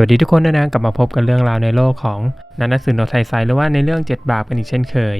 วัสดีทุกคนด้วยนะกลับมาพบกันเรื่องราวในโลกของนันทสือโนไทไซหรือว่าในเรื่อง 7 บาปกันอีกเช่นเคย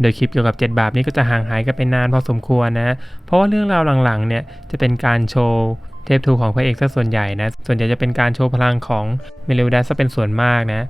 โดยคลิปเกี่ยวกับ 7 บาปนี้ก็จะห่างหายกันไปนานพอสมควรนะ เพราะว่าเรื่องราวหลังๆเนี่ยจะเป็นการโชว์เทพทูของพระเอกซะส่วนใหญ่นะ ส่วนใหญ่จะเป็นการโชว์พลังของเมเลวดัสซะเป็นส่วนมากนะ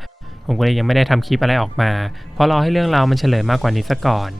ผมก็เลยยังไม่ได้ทำคลิปอะไรออกมา เพราะรอให้เรื่องราวมันเฉลยมากกว่านี้ซะก่อน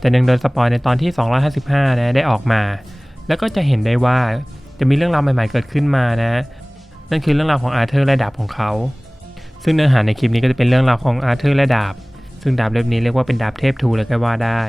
แต่เนื่งโดยสปอยในตอนที่ 255 นะได้ออกมา แล้วก็จะเห็นได้ว่าจะมีเรื่องราวใหม่ ๆ เกิดขึ้นมานะ นั่นคือเรื่องราวของอาร์เธอร์และดาบของเขา ซึ่งเนื้อหาในคลิปนี้ก็จะเป็นเรื่องราวของอาร์เธอร์และดาบ ซึ่งดาบเล่มนี้เรียกว่าเป็นดาบเทพทูเลยก็ว่าได้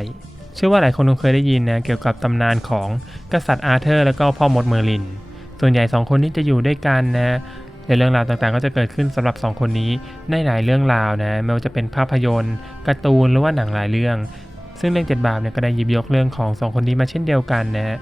เชื่อว่าหลายคนคงเคยได้ยินนะเกี่ยวกับตำนานของกษัตริย์อาร์เธอร์แล้วก็พ่อมดเมอร์ลิน ส่วนใหญ่สองคนนี้จะอยู่ด้วยกันนะในเรื่องราวต่างๆ ก็จะเกิดขึ้นสำหรับสองคนนี้ในหลายเรื่องราวนะ ไม่ว่าจะเป็นภาพยนตร์การ์ตูนหรือว่าหนังหลายเรื่อง ซึ่งเรื่องเจ็ดบาปเนี่ยก็ได้หยิบยกเรื่องของสองคนนี้มาเช่นเดียวกันนะ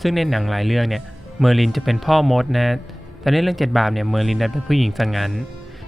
ซึ่งในหนังหลายเรื่องเนี่ยเมอร์ลินจะเป็นพ่อมดนะ แต่ในเรื่องเจ็ดบาปเนี่ยเมอร์ลินดันเป็นผู้หญิงซะงั้น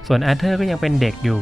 ส่วนอาร์เธอร์ก็ยังเป็นเด็กอยู่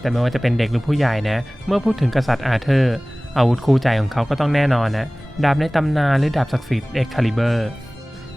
แต่ไม่ว่าจะเป็นเด็กหรือผู้ใหญ่นะ เมื่อพูดถึงกษัตริย์อาร์เธอร์ อาวุธคู่ใจของเขาก็ต้องแน่นอนนะดาบในตำนานหรือดาบศักดิ์สิทธิ์เอ็กคาลิเบอร์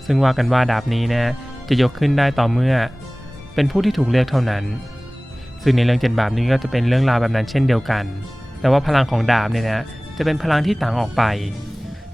ซึ่งว่ากันว่าดาบนี้นะจะยกขึ้นได้ต่อเมื่อ เป็นผู้ที่ถูกเลือกเท่านั้น ซึ่งในเรื่องเจ็ดบาปนี้ก็จะเป็นเรื่องราวแบบนั้นเช่นเดียวกัน แต่ว่าพลังของดาบเนี่ยนะจะเป็นพลังที่ต่างออกไป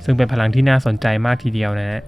ซึ่งเป็นพลังที่น่าสนใจมากทีเดียวนะ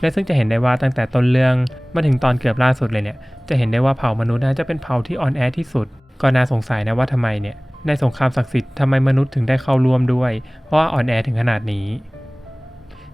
และซึ่งจะเห็นได้ว่าตั้งแต่ต้นเรื่องมาถึงตอนเกือบล่าสุดเลยเนี่ยจะเห็นได้ว่าเผ่ามนุษย์นะจะเป็นเผ่าที่อ่อนแอที่สุด ก็น่าสงสัยนะว่าทำไมเนี่ยในสงครามศักดิ์สิทธิ์ทำไมมนุษย์ถึงได้เข้าร่วมด้วย เพราะว่าอ่อนแอถึงขนาดนี้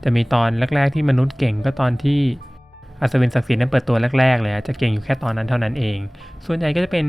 จะมีตอนแรก ๆ ที่มนุษย์เก่งก็ตอนที่อัศวินศักดิ์สิทธิ์นั้นเปิดตัวแรก ๆ เลยจะเก่งอยู่แค่ตอนนั้นเท่านั้นเอง ส่วนใหญ่ก็จะเป็น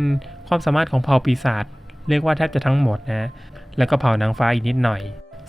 ความสามารถของเผ่าปีศาจเรียกว่าแทบจะทั้งหมดนะ แล้วก็เผ่านางฟ้าอีกนิดหน่อย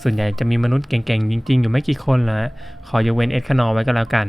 ส่วนใหญ่จะมีมนุษย์เก่งๆ จริง ๆ อยู่ไม่กี่คนละขอยกเว้นเอ็ดคานอไว้ก็แล้วกัน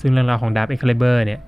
ซึ่งเรื่องราวของดาบเอ็กคาลิเบอร์เนี่ย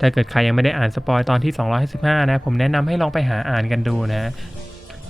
ถ้าเกิดใครยังไม่ได้อ่านสปอยตอนที่ 255 นะ ผมแนะนำให้ลองไปหาอ่านกันดูนะ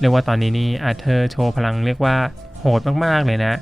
เรียกว่าตอนนี้นี่อาเธอร์โชว์พลังเรียกว่าโหดมากๆเลยนะ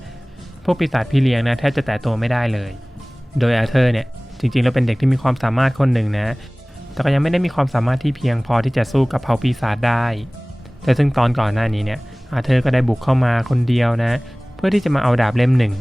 พวกปีศาจพี่เลี้ยงนะแทบจะแตะตัวไม่ได้เลย โดยอาเธอร์เนี่ยจริงๆแล้วเป็นเด็กที่มีความสามารถคนหนึ่งนะ แต่ก็ยังไม่ได้มีความสามารถที่เพียงพอที่จะสู้กับเผ่าปีศาจได้ แต่ซึ่งตอนก่อนหน้านี้เนี่ย อาเธอร์ก็ได้บุกเข้ามาคนเดียวนะ เพื่อที่จะมาเอาดาบเล่มหนึ่ง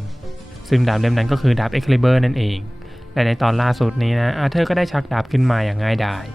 ซึ่งดาบเล่มนั้นก็คือดาบเอ็กคาลิเบอร์นั่นเอง และในตอนล่าสุดนี้นะอาเธอร์ก็ได้ชักดาบขึ้นมาอย่างง่ายดาย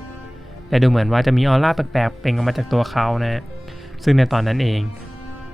แต่ดูเหมือนว่าจะมีออร่าแปลกๆเปล่งออกมาจากตัวเขานะ ซึ่งในตอนนั้นเอง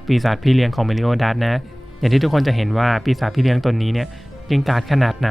ปีศาจพี่เลี้ยงของเมลิโอดัสนะ อย่างที่ทุกคนจะเห็นว่าปีศาจพี่เลี้ยงตนนี้เนี่ยยิงกาจขนาดไหน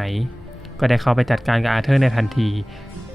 ก็ได้เข้าไปจัดการกับอาเธอร์ในทันที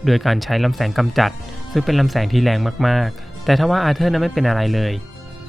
โดยการใช้ลำแสงกำจัด ซึ่งเป็นลำแสงที่แรงมากๆ แต่ถ้าว่าอาเธอร์นั้นไม่เป็นอะไรเลย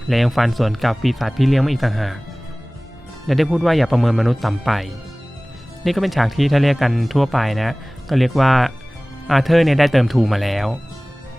และยังฟันสวนกับปีศาจพี่เลี้ยงมาอีกต่างหาก และได้พูดว่าอย่าประเมินมนุษย์ต่ำไป นี่ก็เป็นฉากที่ถ้าเรียกกันทั่วไปนะ ก็เรียกว่าอาเธอร์เนี่ยได้เติมทูมาแล้ว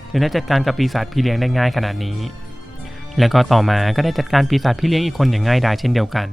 ถึงได้จัดการกับปีศาจพี่เลี้ยงได้ง่ายขนาดนี้ แล้วก็ต่อมาก็ได้จัดการปีศาจพี่เลี้ยงอีกคนอย่างง่ายดายเช่นเดียวกัน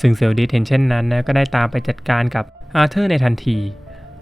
ซึ่งเซลดิสเห็นเช่นนั้นนะก็ได้ตามไปจัดการกับอาเธอร์ในทันที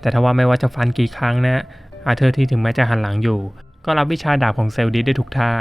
แต่ถ้าว่าไม่ว่าจะฟันกี่ครั้งนะอาเธอร์ที่ถึงแม้จะหันหลังอยู่ ก็รับวิชาดาบของเซลดิได้ทุกท่า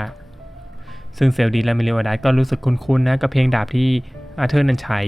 ซึ่งเซลดิสและเมลิวดัสก็รู้สึกคุ้นๆนะกับเพลงดาบที่อาเธอร์นั้นใช้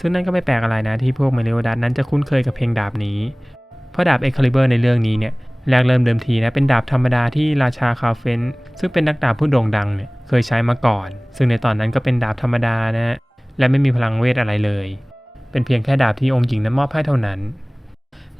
ซึ่งนั่นก็ไม่แปลกอะไรนะที่พวกเมลิวดัสนั้นจะคุ้นเคยกับเพลงดาบนี้ เพราะดาบเอ็กคาลิเบอร์ในเรื่องนี้เนี่ยแรกเริ่มเดิมทีนะเป็นดาบธรรมดาที่ราชาคาเฟนซึ่งเป็นนักดาบผู้โด่งดังเนี่ยเคยใช้มาก่อน ซึ่งในตอนนั้นก็เป็นดาบธรรมดานะและไม่มีพลังเวทอะไรเลย เป็นเพียงแค่ดาบที่องค์หญิงนั้นมอบให้เท่านั้น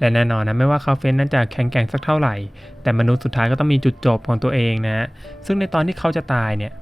และแน่นอนนะไม่ว่าคาเฟนนั้นจะแข็งแกร่งสักเท่าไหร่ แต่มนุษย์สุดท้ายก็ต้องมีจุดจบของตัวเองนะซึ่งในตอนที่เขาจะตายเนี่ย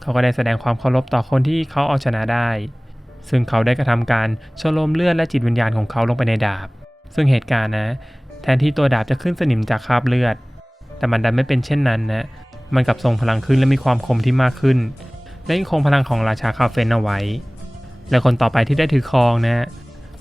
เขาก็ได้แสดงความเคารพต่อคนที่เขาเอาชนะได้ ซึ่งเขาได้กระทำการชโลมเลือดและจิตวิญญาณของเขาลงไปในดาบ ซึ่งเหตุการณ์นะ แทนที่ตัวดาบจะขึ้นสนิมจากคราบเลือด แต่มันดันไม่เป็นเช่นนั้นนะมันกลับทรงพลังขึ้นและมีความคมที่มากขึ้น และยังคงพลังของราชาคาเฟนเอาไว้ และคนต่อไปที่ได้ถือครองนะ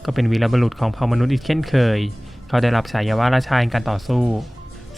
ก็เป็นวีรบุรุษของเผ่ามนุษย์อีกเช่นเคย เขาได้รับฉายาว่าราชาแห่งการต่อสู้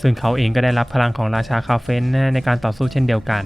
ซึ่งเขาเองก็ได้รับพลังของราชาคาเฟนในการต่อสู้เช่นเดียวกัน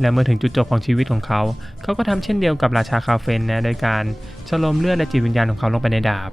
และเมื่อถึงจุดจบของชีวิตของเขา เขาก็ทำเช่นเดียวกับราชาคาเฟนนะโดยการชโลมเลือดและจิตวิญญาณของเขาลงไปในดาบ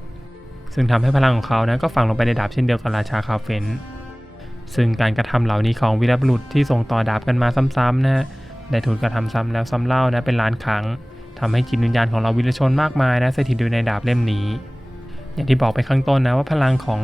ซึ่งทำให้พลังของเขานะก็ฝังลงไปในดาบเช่นเดียวกับราชาคาเฟนซึ่งการกระทำเหล่านี้ของวีรบุรุษที่ส่งต่อดาบกันมาซ้ำๆนะได้ถูกกระทำซ้ำแล้วซ้ำเล่านะเป็นล้านครั้งทำให้จิตวิญญาณของเราวิรชนมากมายนะสถิตอยู่ในดาบเล่มนี้ อย่างที่บอกไปข้างต้นนะว่าพลังของ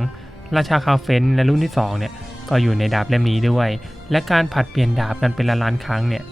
ราชาคาเฟนและรุ่นที่สองเนี่ยก็อยู่ในดาบเล่มนี้ด้วย และการผัดเปลี่ยนดาบกันเป็นละล้านครั้งเนี่ย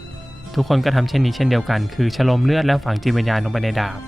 ทุกคนก็ทำเช่นนี้เช่นเดียวกัน คือฉลมเลือดและฝังจิตวิญญาณลงไปในดาบ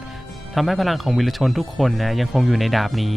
ทำให้พลังของวิรชนทุกคนนะยังคงอยู่ในดาบนี้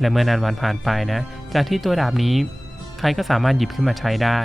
และเมื่อนานวันผ่านไปนะ จากที่ตัวดาบนี้ใครก็สามารถหยิบขึ้นมาใช้ได้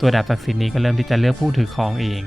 ตัวดาบศักดิ์สิทธิ์นี้ก็เริ่มที่จะเลือกผู้ถือครองเอง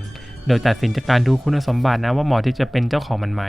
โดยตัดสินจากการดูคุณสมบัตินะว่าเหมาะที่จะเป็นเจ้าของมันไหม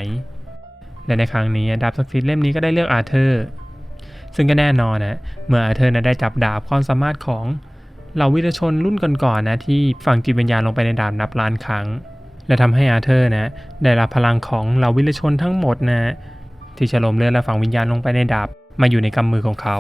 และในครั้งนี้ดาบศักดิ์สิทธิ์เล่มนี้ก็ได้เลือกอาเธอร์ ซึ่งก็แน่นอนนะเมื่ออาเธอร์นะได้จับดาบความสามารถของเหล่าวีรชนรุ่นก่อนๆนะที่ฝังจิตวิญญาณลงไปในดาบนับล้านครั้ง และทำให้อาเธอร์นะได้รับพลังของเหล่าวีรชนทั้งหมดนะที่ฉลมเลือดและฝังวิญญาณลงไปในดาบมาอยู่ในกำมือของเขา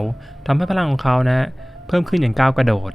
ทำให้พลังของเขานะ เพิ่มขึ้นอย่างก้าวกระโดด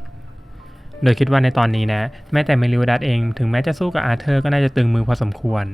โดยคิดว่าในตอนนี้นะแม้แต่เมลิวดัสเอง ถึงแม้จะสู้กับอาเธอร์ก็น่าจะตึงมือพอสมควร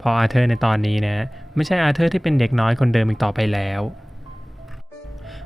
พราะอาเธอร์ในตอนนี้นะไม่ใช่อาเธอร์ที่เป็นเด็กน้อยคนเดิมอีกต่อไปแล้ว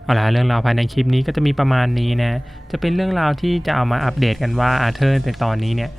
เอาล่ะเรื่องราวภายในคลิปนี้ก็จะมีประมาณนี้นะจะเป็นเรื่องราวที่จะเอามาอัปเดตกันว่าอาเธอร์ในตอนนี้เนี่ย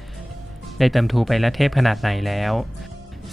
ได้เติมทูไปและเทพขนาดไหนแล้ว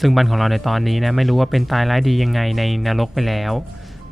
ซึ่งบันของเราในตอนนี้นะไม่รู้ว่าเป็นตายร้ายดียังไงในนรกไปแล้ว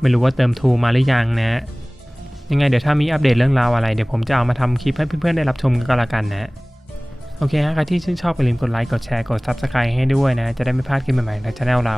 ไม่รู้ว่าเติมทูมาหรือยังนะยังไงเดี๋ยวถ้ามีอัปเดตเรื่องราวอะไรเดี๋ยวผมจะเอามาทำคลิปให้เพื่อนๆได้รับชมกันก็แล้วกันนะ โอเคฮะใครที่ชื่นชอบอย่าลืมกดไลค์กดแชร์กด Subscribe ให้ด้วยนะ จะได้ไม่พลาดคลิปใหม่ๆในช่องเรา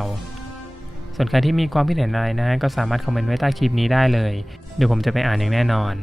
ส่วนใครที่มีความคิดเห็นอะไรนะก็สามารถคอมเมนต์ไว้ใต้คลิปนี้ได้เลยเดี๋ยวผมจะไปอ่านอย่างแน่นอน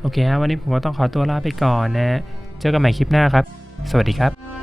โอเคฮะวันนี้ผมก็ต้องขอตัวลาไปก่อนนะ เจอกันใหม่คลิปหน้าครับ สวัสดีครับ